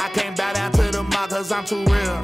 I can't bow down to the mob cause I'm too real.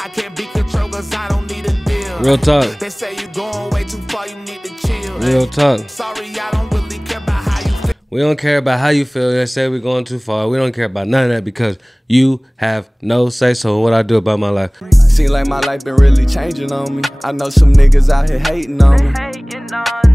I can't be controlled cause I don't need a deal. Real talk. They say you going way too far, you need to chill. Real talk. Sorry, I don't really care about how you feel. We don't care about how you feel. They say we're going too far. We don't care about none of that because you have no say so in what I do about my life. Seem like my life been really changing on me. I know some niggas out here hating on me.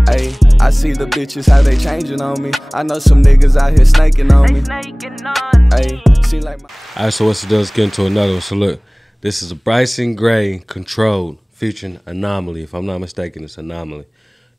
Hey, I see the bitches how they changing on me. I know some niggas out here snaking on me. Hey, seem like my All right, so what's the deal? Let's get into another one. So look, this is a Bryson Gray controlled featuring Anomaly. If I'm not mistaken, it's Anomaly.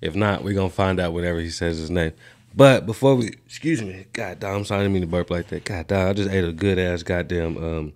If not, we're gonna find out whenever he says his name. But before we, excuse me, God damn, I'm sorry, I didn't mean to burp like that. God damn, I just ate a good ass goddamn um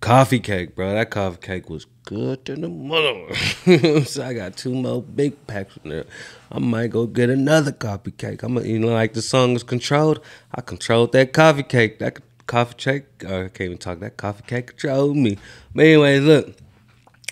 coffee cake, bro. That coffee cake was good to the mother. so I got two more big packs in there. I might go get another coffee cake. I'm, gonna, you know, like the song is controlled. I controlled that coffee cake. That coffee cake. Uh, I can't even talk. That coffee cake controlled me. But anyway, look,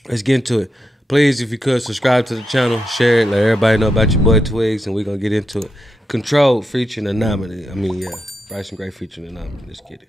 let's get into it. Please, if you could, subscribe to the channel, share it, let everybody know about your boy Twigs, and we're gonna get into it. Control featuring Anomaly. I mean, yeah, Bryson Gray featuring Anomaly. Let's get it.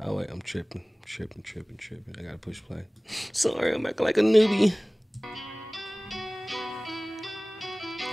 Oh wait, I'm tripping, tripping, tripping, tripping. I gotta push play. Sorry, I'm acting like a newbie.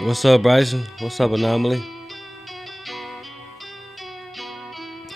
What's up, Bryson? What's up, Anomaly?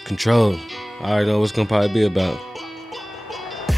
Control. I already know what's gonna probably be about.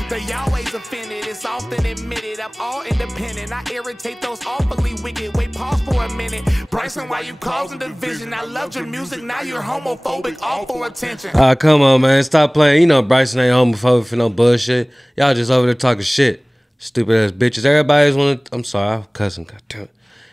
They always offended, it's often admitted. I'm all independent. I irritate those awfully wicked. Wait, pause for a minute. Bryson, why you causing division? I loved your music, now you're homophobic, all for attention. Ah, come on, man. Stop playing. You know Bryson ain't homophobic for no bullshit. Y'all just over there talking shit. Stupid ass bitches. Everybody's always want to. I'm sorry, I'm cussing. God damn it.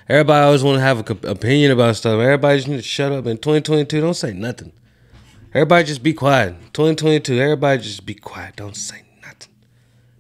Everybody always want to have an opinion about stuff. Everybody just need to shut up. In 2022, don't say nothing. Everybody just be quiet. 2022, everybody just be quiet. Don't say nothing.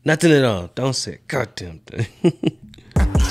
Nothing at all. Don't say goddamn thing.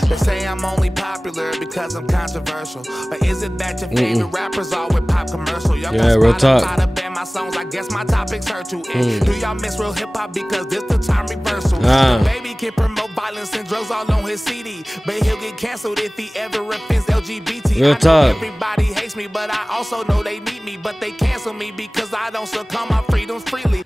They say I'm only popular because I'm controversial. But is it that your favorite rappers are with pop commercial? Y'all Yeah, real talk. Spotify to ban my songs. I guess my topics hurt too. And Do y'all miss real hip hop because this the time reversal? Ah. Baby can promote violence and drugs all on his CD, but he'll get canceled if he ever offends LGBT. Real talk. Everybody hates me, but I also know they need me, but they cancel me because I don't succumb my freedoms freely.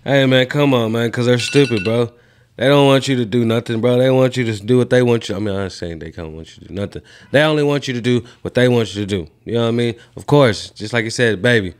hey, man, come on, man, because they're stupid, bro. They don't want you to do nothing, bro. They want you to do what they want you. I mean, I'm saying they don't want you to do nothing. They only want you to do what they want you to do. You know what I mean? Of course, just like you said, baby,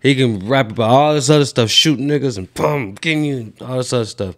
he can rap about all this other stuff, shooting niggas and boom, getting you all this other stuff.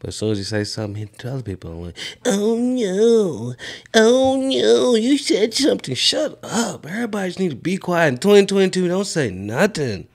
But as soon as he say something, he tell other people, I'm like, oh no, oh no, you said something. Shut up. Everybody just need to be quiet. In 2022, don't say nothing.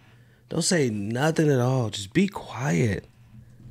Don't say nothing at all. Just be quiet.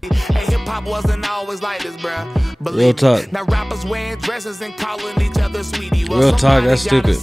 Hey, hip hop wasn't always like this, bruh. Believe Real talk. Now rappers wearing dresses and calling each other sweetie. Well, Real talk, that's stupid.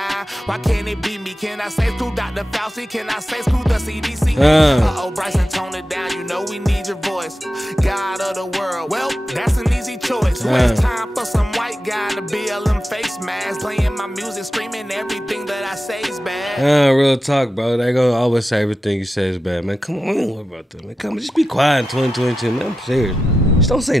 Say it, huh? Why can't it be me? Can I say screw Dr. Fauci? Can I say screw the CDC? Uh. Uh oh, Bryson, tone it down. You know we need your voice. God of the world. Well, that's an easy choice. Uh. Waste time for some white guy a BLM face mask. Playing my music, screaming everything that I say is bad. Yeah, real talk, bro. They gonna always say everything you say is bad, man. Come on, don't worry about that, man. Come on, just be quiet in 2022, man. I'm serious. Just don't say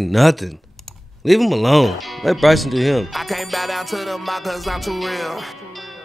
nothing. Leave him alone. Let Bryson do him. I can't bow down to the mob cause I'm too real.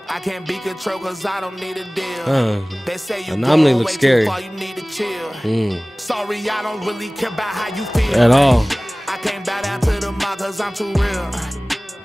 I can't be controlled cause I don't need a deal. Uh, they say you Anomaly looks scary. far, you need to chill. Sorry, I don't really care about how you feel. At all. I can't bow down to the mob cause I'm too real.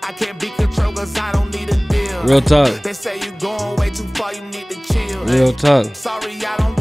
I can't be controlled cause I don't need a deal. Real talk. They say you going way too far, you need to chill. Real talk. Sorry, I don't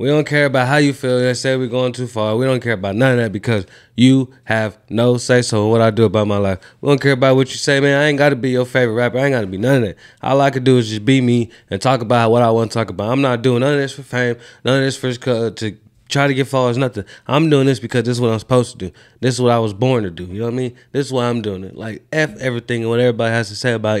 We don't care about how you feel. They say we're going too far. We don't care about none of that because you have no say so in what I do about my life. We don't care about what you say, man. I ain't got to be your favorite rapper. I ain't got to be none of that. All I can do is just be me and talk about what I want to talk about. I'm not doing none of this for fame, none of this for uh, to try to get followers, nothing. I'm doing this because this is what I'm supposed to do. This is what I was born to do. You know what I mean? This is why I'm doing it. Like F everything and what everybody has to say about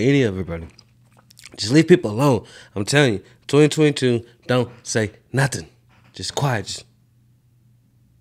any of everybody. Just leave people alone. I'm telling you, 2022, don't say nothing. Just quiet. Just,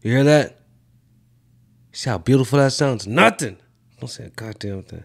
you hear that? See how beautiful that sounds? Nothing. Don't say a goddamn thing.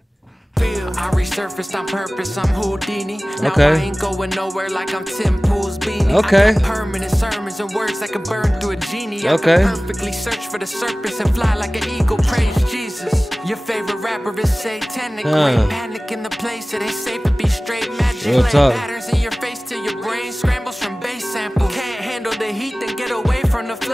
I resurfaced on purpose, I'm Houdini. Now Okay. I ain't going nowhere like I'm Tim Pool's beanie. Okay. I permanent sermons and words that can burn through a genie. I Okay. can perfectly search for the surface and fly like an eagle. Praise Jesus. Your favorite rapper is satanic. Huh. Panic in the place. It ain't safe to be straight magic. Real talk.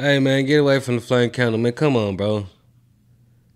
Hey man, get away from the flame candle, man. Come on, bro.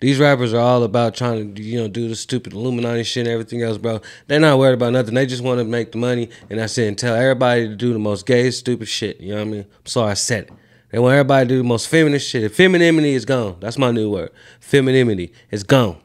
These rappers are all about trying to, you know, do the stupid Illuminati shit and everything else, bro. They're not worried about nothing. They just want to make the money, and that's it. And tell everybody to do the most gay, stupid shit. You know what I mean? I'm sorry I said it. They want everybody to do the most feminist shit. Femininity is gone. That's my new word. Femininity is gone.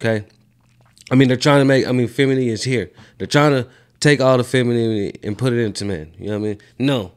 Okay? I mean, they're trying to make, I mean, femininity is here. They're trying to take all the femininity and put it into men. You know what I mean? No.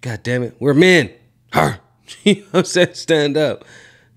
God damn it. We're men. Her. you know what I'm saying? Stand up.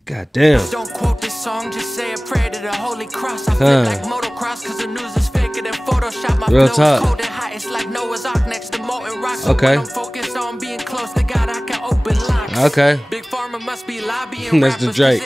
God damn. Don't quote this song, just say a prayer to the Holy Cross. I feel Huh. like motocross, cause the news is faker than Photoshop. My Real talk. cold and hot, it's like Noah's Ark next to molten rock. So Okay. I'm focused on being close to God, I can open locks. Okay. Big Pharma must be lobbying That's the Drake.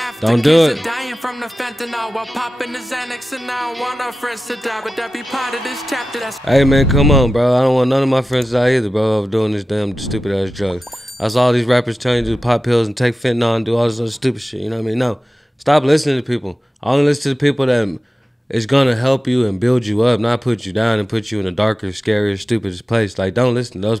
Don't do it. Dying from the fentanyl while popping the Xanax, and I don't want our friends to die. Would that be part of this chapter? That's Hey man, come on, bro. I don't want none of my friends to die either, bro, of doing this damn stupid ass drugs. I saw all these rappers telling you to pop pills and take fentanyl and do all this other stupid shit. You know what I mean? No, stop listening to people. I only listen to the people that is gonna help you and build you up, not put you down and put you in a darker, scarier, stupidest place. Like, don't listen to those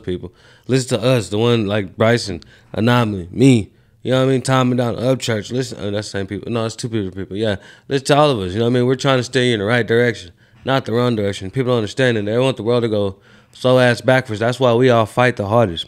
people. Listen to us, the one like Bryson, Anomaly, me. You know what I mean? Tommy down up church. Listen, oh, that's the same people. No, it's two people. People, yeah. Listen to all of us. You know what I mean? We're trying to you in the right direction, not the wrong direction. People don't understand it. They want the world to go so ass backwards. That's why we all fight the hardest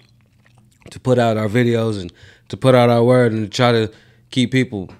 to put out our videos and to put out our word and to try to keep people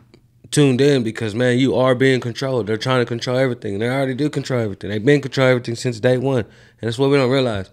tuned in because man, you are being controlled. They're trying to control everything. They already do control everything. They've been controlling everything since day one, and that's what we don't realize.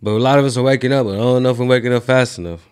But a lot of us are waking up, but I don't know if we're waking up fast enough.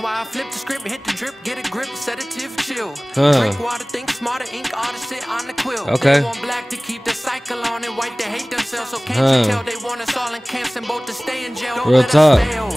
That's why I flip the script, hit the drip, get a grip, sedative, chill. Huh. Drink water, think smarter, ink artist sit on the quill. Okay. They want black to keep the cycle on and white to hate themselves. So can't Huh. you tell they want us all in camps and both to stay in jail? Don't Real talk. fail.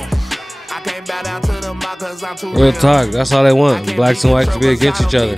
I can't bow down to the cause I'm too Real talk. That's all they want. Blacks and whites to be against each other.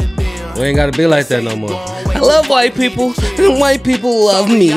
We ain't gotta be like that no more. I love white people, and white people love me.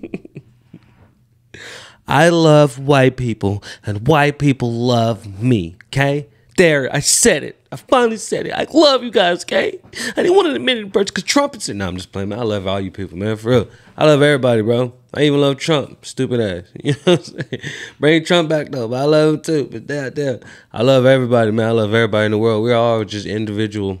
I love white people, and white people love me. Okay, there, I said it. I finally said it. I love you guys. Okay, I didn't want to admit it first because Trump is it. No, I'm just playing. Man, I love all you people, man. For real, I love everybody, bro. I even love Trump, stupid ass. You know what I'm saying? Bring Trump back though, but I love him too. But damn, damn, I love everybody, man. I love everybody in the world. We're all just individual,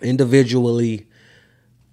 individually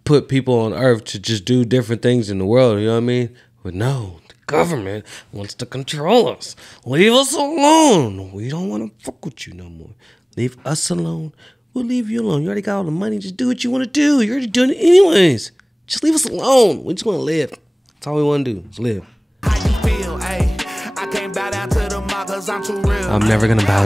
put people on earth to just do different things in the world. You know what I mean? But no, government wants to control us. Leave us alone. We don't want to fuck with you no more. Leave us alone. We'll leave you alone. You already got all the money. Just do what you want to do. You're already doing it anyways. Just leave us alone. We just want to live. That's all we want to do. Is live. How you feel, ayy? I can't bow down to the cause I'm too real. I'm never gonna bow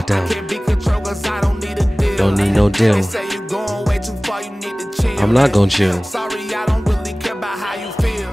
down. can't be controlled cause I don't need a deal. Don't need no deal. They say you going way too far, you need to chill. I'm not gonna chill.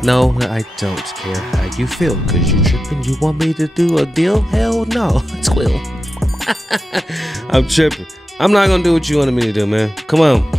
No, I don't care how you feel. Cause you tripping. You want me to do a deal? Hell no. It's Will. I'm tripping. I'm not gonna do what you wanted me to do, man. Come on.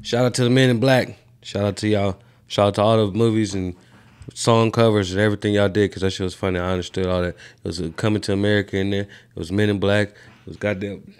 Shout out to the men in black. Shout out to y'all. Shout out to all the movies and song covers and everything y'all did because that shit was funny. I understood all that. It was Coming to America in there. It was Men in Black. It was goddamn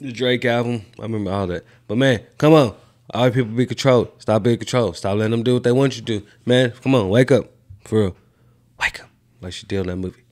the Drake album. I remember all that. But man, come on. All you people be controlled. Stop being controlled. Stop letting them do what they want you to do. Man, come on, wake up. For real. Wake up. Like she did in that movie.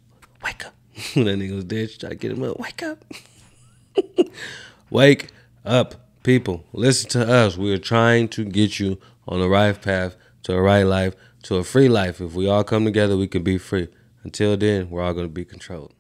Wake up. when that nigga was dead, she tried to get him up. Wake up. Wake up, people. Listen to us. We are trying to get you on the right path to a right life, to a free life. If we all come together, we can be free. Until then, we're all going to be controlled.